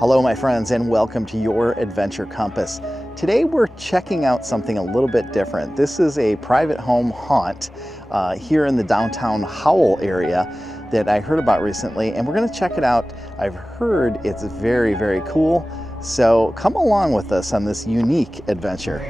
Hello, my friends, and welcome to your Adventure Compass. Today we're checking out something a little bit different. This is a private home haunt uh, here in the downtown Howell area that I heard about recently, and we're going to check it out. I've heard it's very, very cool. So come along with us on this unique adventure.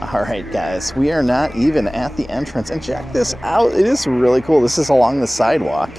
All right, guys, we are not even at the entrance, and check this out. It is really cool. This is along the sidewalk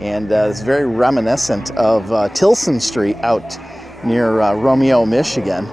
and uh, it's very reminiscent of uh, Tillson Street out near uh, Romeo, Michigan.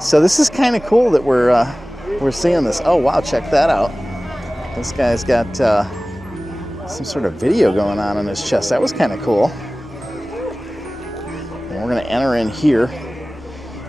So this is kind of cool that we're uh, we're seeing this. Oh wow, check that out! This guy's got uh, some sort of video going on in his chest. That was kind of cool. And we're gonna enter in here.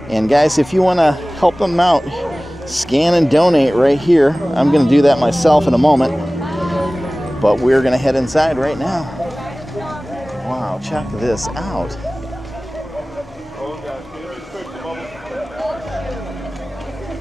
And guys, if you want to help them out, scan and donate right here. I'm gonna do that myself in a moment. But we're gonna head inside right now. Check this out.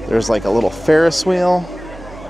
There's like a little Ferris wheel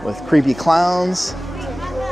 with creepy clowns.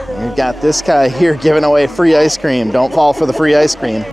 And we've got this guy here giving away free ice cream. Don't fall for the free ice cream.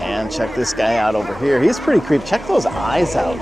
And check this guy out over here. He's pretty creepy. Check those eyes out.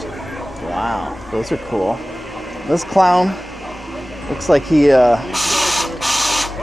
Wow, those are cool. This clown looks like he uh,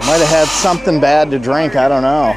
might have had something bad to drink. I don't know.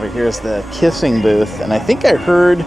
Over here's the kissing booth, and I think I heard, I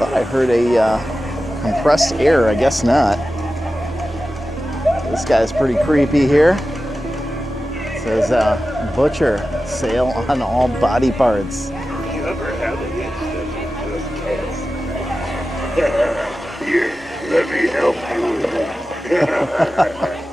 thought I heard a uh, compressed air. I guess not. This guy's pretty creepy here. It says uh, butcher sale on all body parts. Here, let me help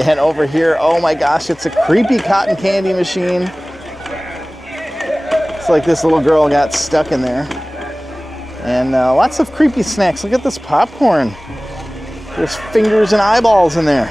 And over here, oh my gosh, it's a creepy cotton candy machine. It's like this little girl got stuck in there. And uh, lots of creepy snacks. Look at this popcorn. There's fingers and eyeballs in there.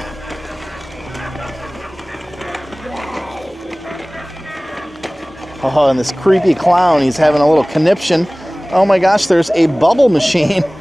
Oh, and this creepy clown, he's having a little conniption. Oh my gosh, there's a bubble machine.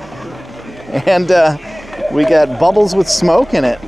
And uh, we got bubbles with smoke in it.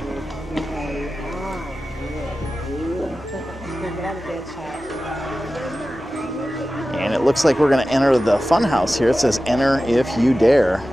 Looks like we're gonna enter the fun house here. It says enter if you dare.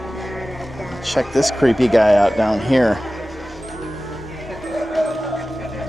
Check this creepy guy out down here.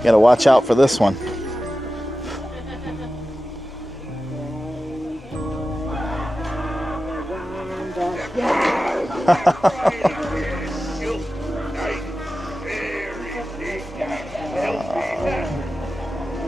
Gotta watch out for this one.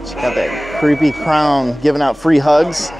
Check out that creepy clown giving out free hugs.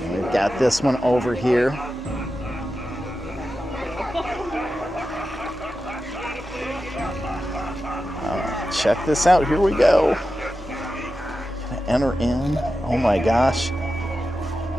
And we've got this one over here. Uh, check this out. Here we go. Enter in. Oh my gosh.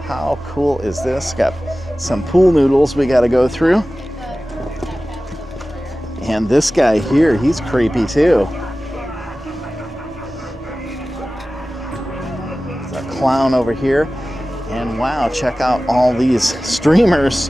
How cool is this? Got some pool noodles we got to go through. And this guy here, he's creepy too. There's a clown over here. And wow, check out all these streamers.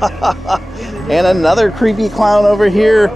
and another creepy clown over here.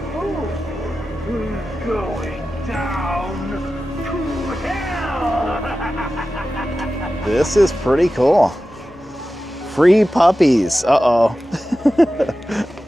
This is pretty cool. Free puppies. Uh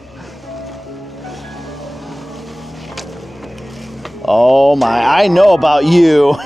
oh. my, I know about you.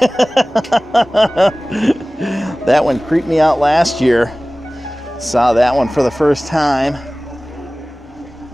that one creeped me out last year. Saw that one for the first time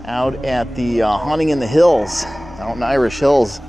out at the uh, Haunting in the Hills, out in Irish Hills.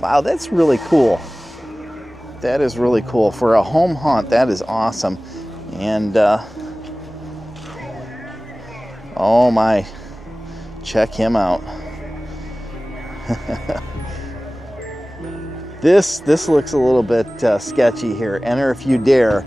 Wow, that's really cool. That is really cool. For a home haunt, that is awesome. And, uh, oh my, check him out. this, this looks a little bit uh, sketchy here. Enter if you dare.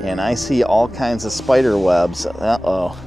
And I see all kinds of spider webs. Uh-oh.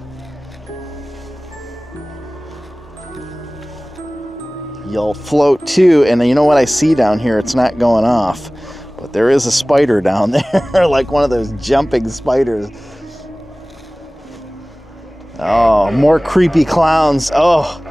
you'll float too. And you know what I see down here? It's not going off, but there is a spider down there, like one of those jumping spiders. Oh, more creepy clowns. Oh,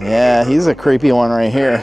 yeah, he's a creepy one right here.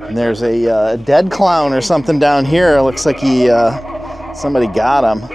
And there's a uh, dead clown or something down here. It looks like he uh, somebody got him.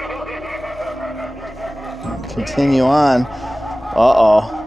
Continue on. Uh-oh.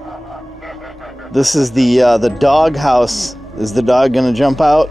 This is the uh, the dog house. Is the dog gonna jump out?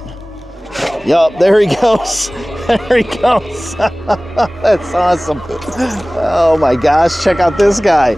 Yup, there he goes. There he goes. That's awesome. Oh my gosh, check out this guy.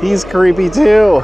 He's creepy too.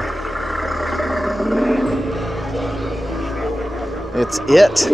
It's it.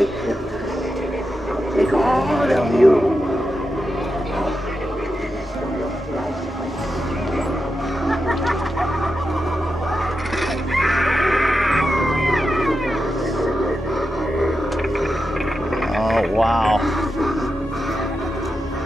Oh wow.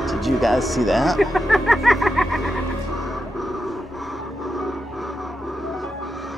Did you guys see that?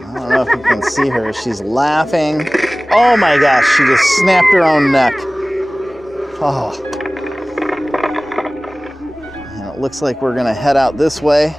I don't know if you can see her. She's laughing. Oh my gosh, she just snapped her own neck. Oh. And it looks like we're gonna head out this way.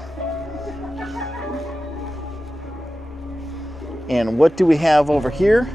And what do we have over here?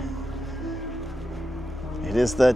It is the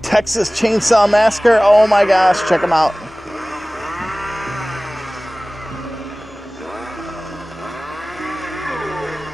Texas Chainsaw Massacre. Oh my gosh, check them out.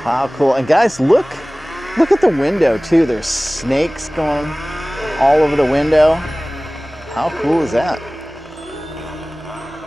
How cool. And guys, look, look at the window too. There's snakes going all over the window. How cool is that?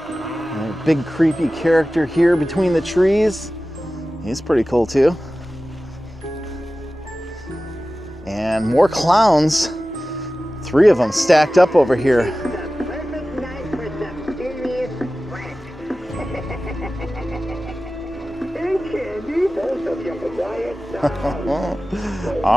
And a big creepy character here between the trees. He's pretty cool too. And more clowns. Three of them stacked up over here.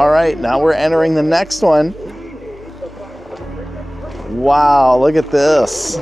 All right, now we're entering the next one. Wow, look at this.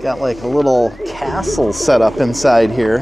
Got like a little castle set up inside here.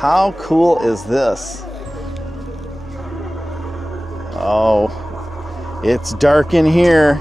How cool is this? Oh, it's dark in here.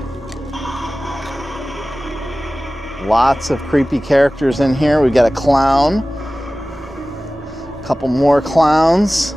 Lots of creepy characters in here. We've got a clown, a couple more clowns.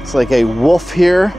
It's like a wolf here.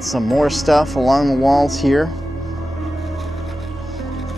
Some more stuff along the walls here.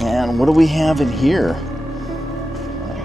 And what do we have in here?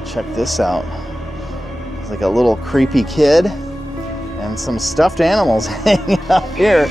Check this out. It's like a little creepy kid and some stuffed animals hanging out here.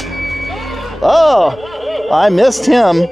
Oh, I missed him.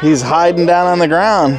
He's hiding down on the ground.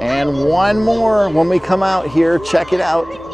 And one more when we come out here. Check it out.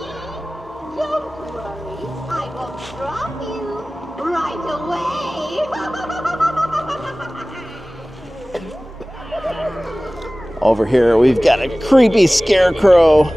Over here, we've got a creepy scarecrow,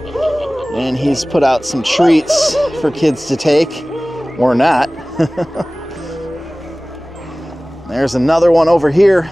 and he's put out some treats for kids to take, or not. There's another one over here.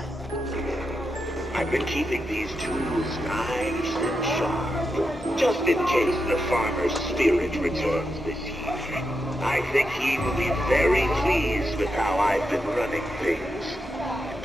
I've been keeping these tools nice and sharp, just in case the farmer's spirit returns this evening. I think he will be very pleased with how I've been running things.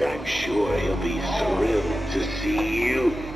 And I'm sure he'll be thrilled to see you.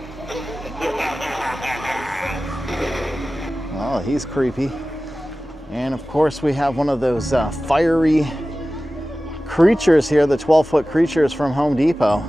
Oh, he's creepy. And of course, we have one of those uh, fiery creatures here, the 12 foot creatures from Home Depot.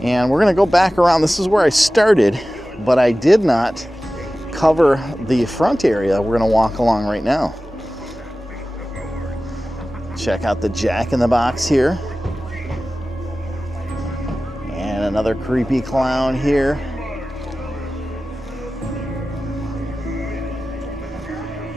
And we're gonna go back around. This is where I started, but I did not cover the front area. We're gonna walk along right now. Check out the Jack in the Box here. And another creepy clown here.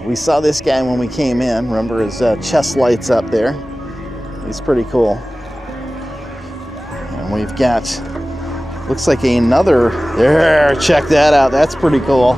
We saw this guy when we came in. Remember his uh, chest lights up there. He's pretty cool. And we've got, looks like another, there, check that out. That's pretty cool.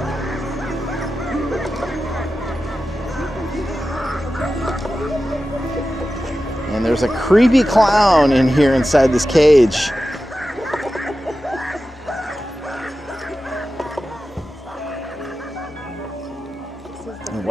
And there's a creepy clown in here inside this cage.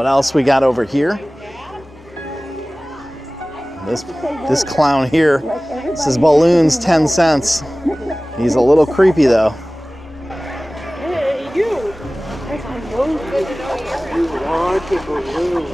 What else we got over here? This this clown here says balloons 10 cents. He's a little creepy though. Hey, you! That's my nose. You want a balloon.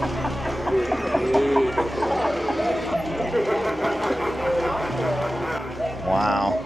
Wow.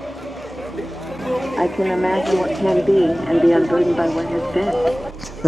I can imagine what can be and be unburdened by what has been.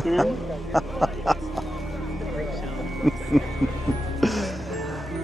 You know?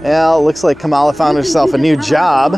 Well, it looks like Kamala found herself a new job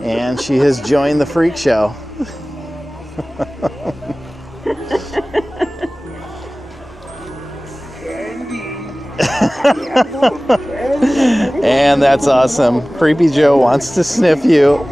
and she has joined the freak show. and that's awesome. Creepy Joe wants to sniff you.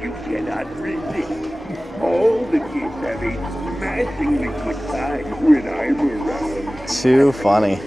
never funny.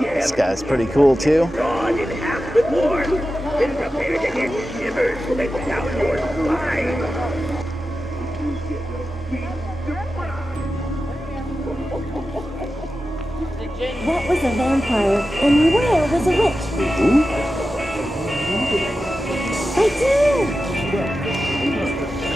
This guy's pretty cool too. What was a vampire and where was a witch? I do!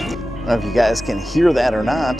I don't know if you guys can hear that or not.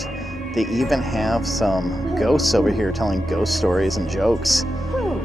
They even have some ghosts over here telling ghost stories and jokes.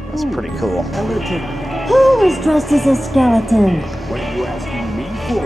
That's pretty cool. Who was dressed as a skeleton? What are you asking me for?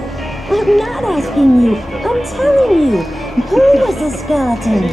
I'm not asking you. I'm telling you. Who was a skeleton?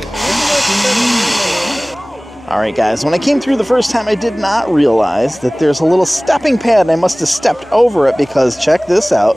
All right, guys, when I came through the first time, I did not realize that there's a little stepping pad, and I must have stepped over it because check this out.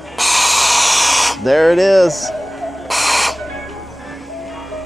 There it is.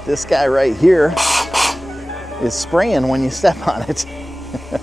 This guy right here is spraying when you step on it.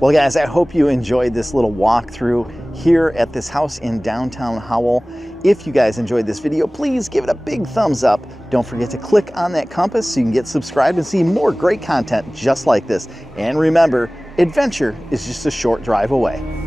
well, guys, I hope you enjoyed this little walkthrough here at this house in downtown Howell. If you guys enjoyed this video, please give it a big thumbs up. Don't forget to click on that compass so you can get subscribed and see more great content just like this. And remember, adventure is just a short drive away.